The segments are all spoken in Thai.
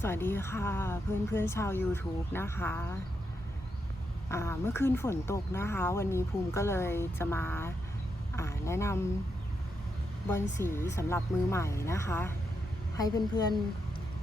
สวัสดีค่ะเพื่อนเพื่อนชาว YouTube นะคะเมื่อคืนฝนตกนะคะ วันนี้ภูมิก็เลยจะมาอ่าแนะนำบอลสีสำหรับมือใหม่นะคะ ให้เพื่อน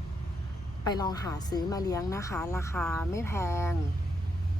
ๆ ไปลองหาซื้อมาเลี้ยงนะคะ ราคาไม่แพง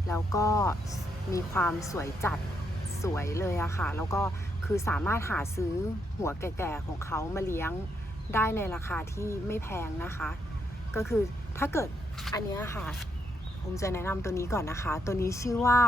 แล้วก็มีความสวยจัดสวยเลยอะค่ะ แล้วก็คือสามารถหาซื้อหัวแก่ๆของเขามาเลี้ยงได้ในราคาที่ไม่แพงนะคะ ก็คือถ้าเกิดอันเนี้ยค่ะผมจะแนะนำตัวนี้ก่อนนะคะ ตัวนี้ชื่อว่า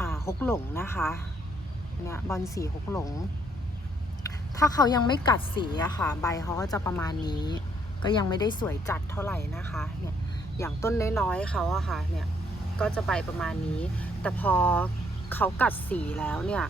อ่าฮกหลงนะคะเนี่ยบอลสีฮกหลง ถ้าเขายังไม่กัดสีอะค่ะ ใบเขาก็จะประมาณนี้ ก็ยังไม่ได้สวยจัดเท่าไหร่นะคะเนี่ยอย่างต้นน้อยๆเขาอะค่ะเนี่ยก็จะใบประมาณนี้ แต่พอเขากัดสีแล้วเนี่ย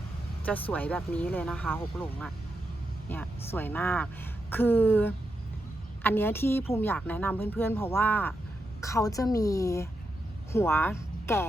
จะสวยแบบนี้เลยนะคะ หกหลงอะเนี่ยสวยมากคือ อันเนี้ยที่ภูมิอยากแนะนำเพื่อนๆ เพราะว่าเขาจะมีหัวแก่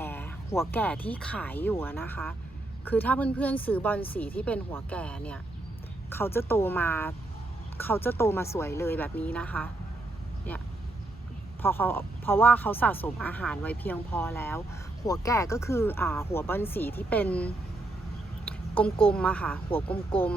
หัวแก่ที่ขายอยู่นะคะ คือถ้าเพื่อนๆซื้อบอลสีที่เป็นหัวแก่เนี่ยเขาจะโตมาเขาจะโตมาสวยเลยแบบนี้นะคะ เนี่ยพอเขาเพราะว่าเขาสะสมอาหารไว้เพียงพอแล้ว หัวแก่ก็คืออ่าหัวบอลสีที่เป็นกลมๆอะค่ะ หัวกลม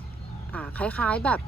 ๆอ่าคล้ายๆแบบ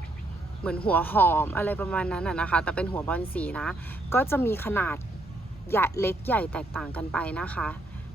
เหมือนหัวหอมอะไรประมาณนั้นนะคะ แต่เป็นหัวบอลสีนะ ก็จะมีขนาดใหญ่เล็กใหญ่แตกต่างกันไปนะคะ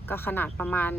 ก็ขนาดประมาณ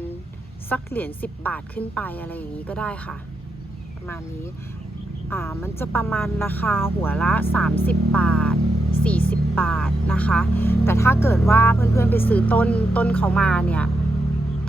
สักเหรียญ10 บาทขึ้นไปอะไรอย่างนี้ก็ได้ค่ะ ประมาณนี้อ่ามันจะประมาณราคาหัวละ 30 บาท 40 บาทนะคะ แต่ถ้าเกิดว่าเพื่อนๆไปซื้อต้นต้นเขามาเนี่ย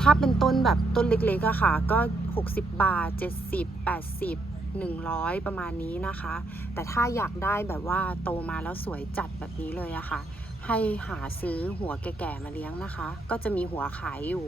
ถ้าเป็นต้นแบบต้นเล็กๆอะค่ะ ก็ 60 บาท 70 80 100 ประมาณนี้นะคะ แต่ถ้าอยากได้แบบว่าโตมาแล้วสวยจัดแบบนี้เลยอะค่ะ ให้หาซื้อหัวแก่ๆมาเลี้ยงนะคะ ก็จะมีหัวขายอยู่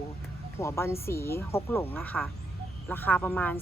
หัวบอลสีฮกหลงนะคะราคาประมาณ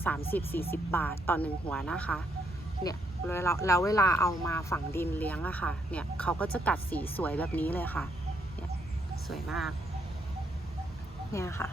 30-40 บาทต่อหนึ่งหัวนะคะ เนี่ยแล้วแล้วเวลาเอามาฝังดินเลี้ยงอะค่ะ เนี่ยเขาก็จะกัดสีสวยแบบนี้เลยค่ะ เนี่ยสวยมาก เนี่ยค่ะ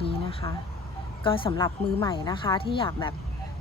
นี่นะคะ ก็สำหรับมือใหม่นะคะที่อยากแบบ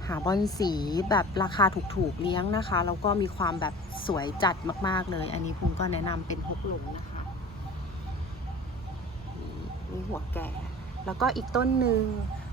หาบอลสีแบบราคาถูกๆเลี้ยงนะคะแล้วก็มีความแบบสวยจัดมากๆเลย อันนี้ภูมิก็แนะนำเป็นฮกหลงนะคะนี่นี่หัวแก่ แล้วก็อีกต้นหนึ่ง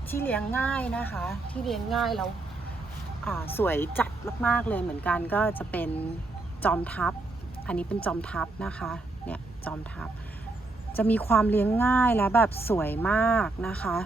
ที่เลี้ยงง่ายนะคะ ที่เลี้ยงง่ายแล้วอ่าสวยจัดมากๆเลยเหมือนกันก็จะเป็นจอมทัพ อันนี้เป็นจอมทัพนะคะเนี่ยจอมทัพ จะมีความเลี้ยงง่ายและแบบสวยมากนะคะ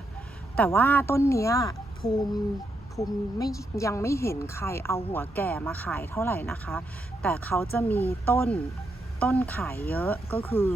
แต่ว่าต้นเนี้ยภูมิภูมิไม่ยังไม่เห็นใครเอาหัวแก่มาขายเท่าไหร่นะคะ แต่เขาจะมีต้นต้นขายเยอะก็คือ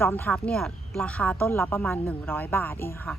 จอมทัพเนี่ยราคาต้นละประมาณ 100 บาทเองค่ะ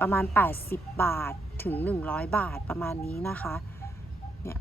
ประมาณ 80 บาทถึง 100 บาทประมาณนี้นะคะเนี่ย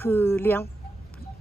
คือเลี้ยง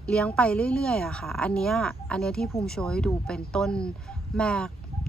เลี้ยงไปเรื่อยๆอะค่ะ อันเนี้ยอันเนี้ยที่ภูมิโชว์ให้ดูเป็นต้นแม่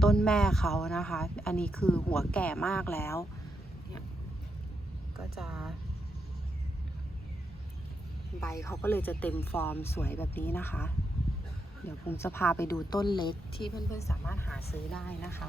ต้นแม่เขานะคะ อันนี้คือหัวแก่มากแล้ว ก็จะ ใบเขาก็เลยจะเต็มฟอร์มสวยแบบนี้นะคะ เดี๋ยวผมจะพาไปดูต้นเล็กที่เพื่อนๆสามารถหาซื้อได้นะคะ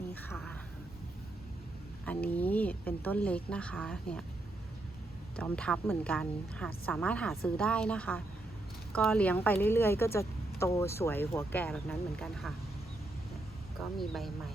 นี่ค่ะ อันนี้เป็นต้นเล็กนะคะเนี่ยจอมทับเหมือนกันหาสามารถหาซื้อได้นะคะ ก็เลี้ยงไปเรื่อยๆ ก็จะโตสวยหัวแก่แบบนั้นเหมือนกันค่ะ ก็มีใบใหม่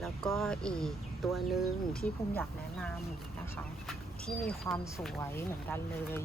แล้วก็อีกตัวหนึ่งที่ภูมิอยากแนะนำนะคะ ที่มีความสวยเหมือนกันเลย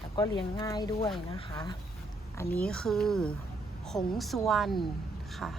แล้วก็เลี้ยงง่ายด้วยนะคะ อันนี้คือหงสวรรณค่ะ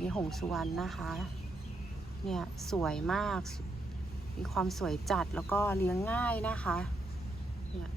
นี่หงสวรรณนะคะ เนี่ยสวยมาก มีความสวยจัดแล้วก็เลี้ยงง่ายนะคะ เนี่ย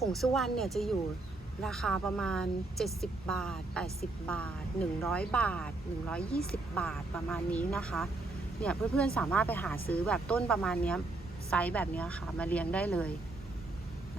หงสุวรรณเนี่ยจะอยู่ ราคาประมาณ 70 บาท 80 บาท 100 บาท 120 บาทประมาณนี้นะคะ เนี่ยเพื่อนๆสามารถไปหาซื้อแบบต้นประมาณนี้ไซส์แบบนี้ค่ะ มาเลี้ยงได้เลย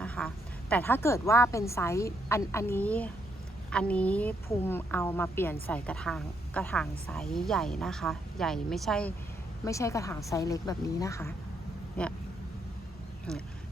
นะคะ แต่ถ้าเกิดว่าเป็นไซส์อันอันนี้อันนี้ภูมิเอามาเปลี่ยนใส่กระถางกระถางไซส์ใหญ่นะคะ ใหญ่ไม่ใช่ไม่ใช่กระถางไซส์เล็กแบบนี้นะคะ เนี่ย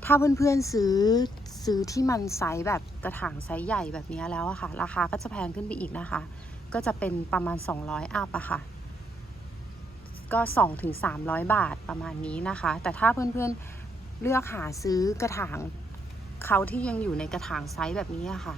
ถ้าเพื่อนๆซื้อ ซื้อที่มันไซส์แบบกระถางไซส์ใหญ่แบบนี้แล้วอะค่ะ ราคาก็จะแพงขึ้นไปอีกนะคะ ก็จะเป็นประมาณ 200 อัพอะค่ะ ก็ 2-300 บาทประมาณนี้นะคะ แต่ถ้าเพื่อนๆเลือกหาซื้อกระถางเขาที่ยังอยู่ในกระถางไซส์แบบนี้อะค่ะ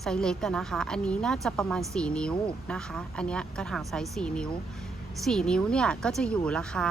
ไซส์เล็กกันนะคะ อันนี้น่าจะประมาณ 4 นิ้วนะคะ อันเนี้ยกระถางไซส์4นิ้ว 4 นิ้วเนี่ยก็จะอยู่ราคา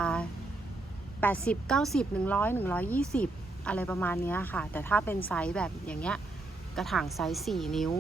80 90 100 120 อะไรประมาณนี้ค่ะ แต่ถ้าเป็นไซส์แบบอย่างเงี้ยกระถางไซส์4นิ้ว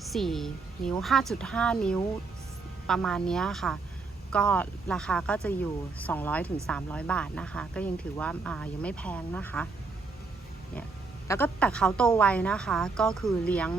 4 นิ้ว 5.5 นิ้วประมาณนี้ค่ะ ก็ราคาก็จะอยู่ 200ถึง300 บาทนะคะ ก็ยังถือว่าอ่ายังไม่แพงนะคะเนี่ยแล้วก็แต่เขาโตไวนะคะ ก็คือเลี้ยง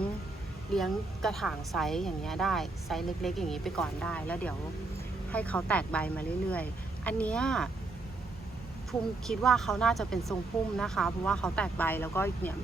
เลี้ยงกระถางไซส์อย่างเงี้ยได้ไซส์เล็ก ๆ อย่างนี้ไปก่อนได้ แล้วเดี๋ยวให้เขาแตกใบมาเรื่อยๆ อันเนี้ย ภูมิคิดว่าเขาน่าจะเป็นทรงพุ่มนะคะ เพราะว่าเขาแตกใบแล้วก็เนี่ย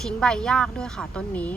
ทิ้งใบยากด้วยค่ะต้นนี้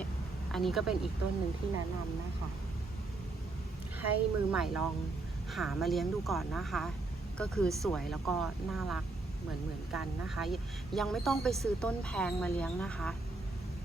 อันนี้ก็เป็นอีกต้นหนึ่งที่แนะนำนะคะ ให้มือใหม่ลองหามาเลี้ยงดูก่อนนะคะ ก็คือสวยแล้วก็น่ารักเหมือนเหมือนกันนะคะ ยังไม่ต้องไปซื้อต้นแพงมาเลี้ยงนะคะ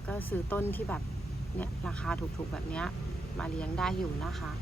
ก็ซื้อต้นที่แบบเนี่ยราคาถูกๆแบบเนี้ยมาเลี้ยงได้อยู่นะคะ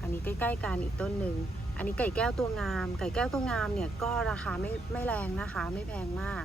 อันนี้ใกล้ ๆกันอีกต้นหนึ่ง อันนี้ไก่แก้วตัวงาม ไก่แก้วตัวงามเนี่ยก็ราคาไม่ไม่แรงนะคะ ไม่แพงมาก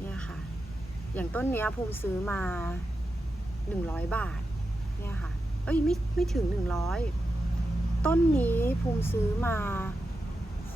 เนี่ยค่ะ อย่างต้นเนี้ยภูมิซื้อมาหนึ่งร้อยบาท เนี่ยค่ะ เอ้ยไม่ไม่ถึงหนึ่งร้อยต้นนี้ภูมิซื้อมา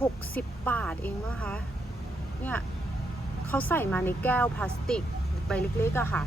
หกสิบบาทเองนะคะ เนี่ยเขาใส่มาในแก้วพลาสติกใบเล็กๆอะค่ะ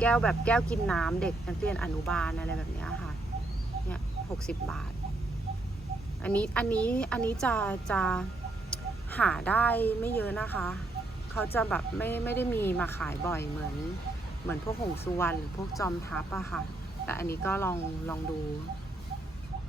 แก้วแบบแก้วกินน้ำเด็กนักเรียนอนุบาลอะไรแบบนี้ค่ะ เนี่ยหกสิบบาท อันนี้อันนี้อันนี้จะจะหาได้ไม่เยอะนะคะ เขาจะแบบไม่ไม่ได้มีมาขายบ่อยเหมือน เหมือนพวกหงสุวรรณหรือพวกจอมทัพอะค่ะ แต่อันนี้ก็ลองลองดู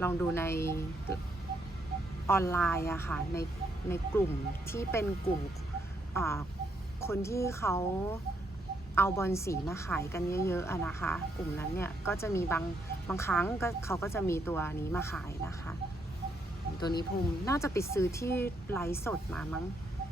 ลองดูในออนไลน์อะค่ะ ในในกลุ่มที่เป็นกลุ่มอ่าคนที่เขาเอาบอลสีมาขายกันเยอะๆอะนะคะ กลุ่มนั้นเนี่ยก็จะมีบางบางครั้งก็เขาก็จะมีตัวนี้มาขายนะคะ ตัวนี้ภูมิน่าจะไปซื้อที่ไลฟ์สดมามั้ง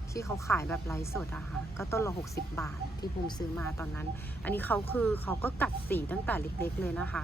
ที่เขาขายแบบไลฟ์สดอะค่ะ ก็ต้นละ 60 บาทที่ภูมิซื้อมาตอนนั้น อันนี้เขาคือเขาก็กัดสีตั้งแต่เล็กๆเลยนะคะ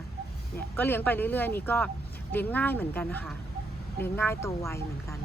เนี่ยก็เลี้ยงไปเรื่อยๆ นี่ก็เลี้ยงง่ายเหมือนกันค่ะ เลี้ยงง่ายโตไวเหมือนกัน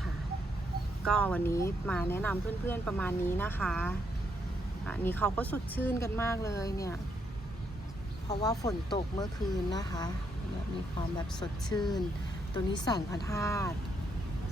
ค่ะ ก็วันนี้มาแนะนำเพื่อนๆประมาณนี้นะคะอันนี้เขาก็สดชื่นกันมากเลยเนี่ย เพราะว่าฝนตกเมื่อคืนนะคะ มีความแบบสดชื่น ตัวนี้แสงพระธาตุ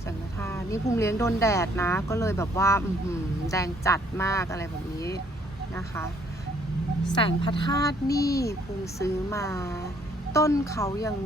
แสงพระธาตุนี่ภูมิเลี้ยงโดนแดดนะ ก็เลยแบบว่าอืแดงจัดมากอะไรแบบนี้นะคะ แสงพระธาตุนี่ภูมิซื้อมา ต้นเขายัง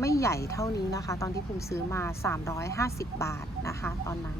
ไม่ใหญ่เท่านี้นะคะ ตอนที่ภูมิซื้อมา 350 บาทนะคะ ตอนนั้น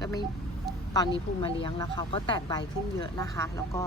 ก็ไม่ตอนนี้ภูมิมาเลี้ยงแล้วเขาก็แตกใบขึ้นเยอะนะคะ แล้วก็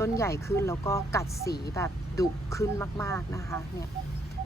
ต้นใหญ่ขึ้นแล้วก็กัดสีแบบดุขึ้นมาก ๆนะคะเนี่ย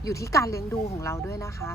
อยู่ที่การเลี้ยงดูของเราด้วยนะคะ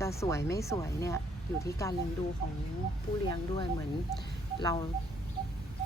จะสวยไม่สวยเนี่ยอยู่ที่การเลี้ยงดูของผู้เลี้ยงด้วยเหมือนเรา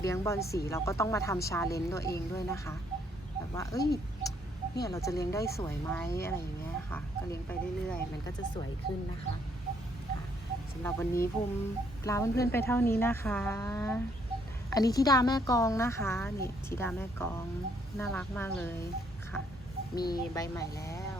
เลี้ยงบอลสีเราก็ต้องมาทำชาเลนจ์ตัวเองด้วยนะคะแบบว่า เอ้ยเนี่ยเราจะเลี้ยงได้สวยไหมอะไรอย่างเงี้ยค่ะ ก็เลี้ยงไปเรื่อยๆ มันก็จะสวยขึ้นนะคะสำหรับวันนี้ภูมิลาเพื่อนๆไปเท่านี้นะคะ อันนี้ธิดาแม่กองนะคะนี่ธิดาแม่กองน่ารักมากเลยค่ะ มีใบใหม่แล้ว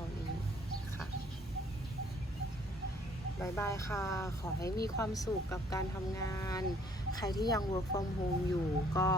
บายบายค่ะ ขอให้มีความสุขกับการทำงาน ใครที่ยัง work from home อยู่ก็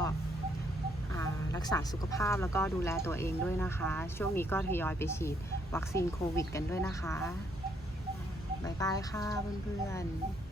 รักษาสุขภาพแล้วก็ดูแลตัวเองด้วยนะคะ ช่วงนี้ก็ทยอยไปฉีดวัคซีนโควิดกันด้วยนะคะบายบายค่ะเพื่อนๆ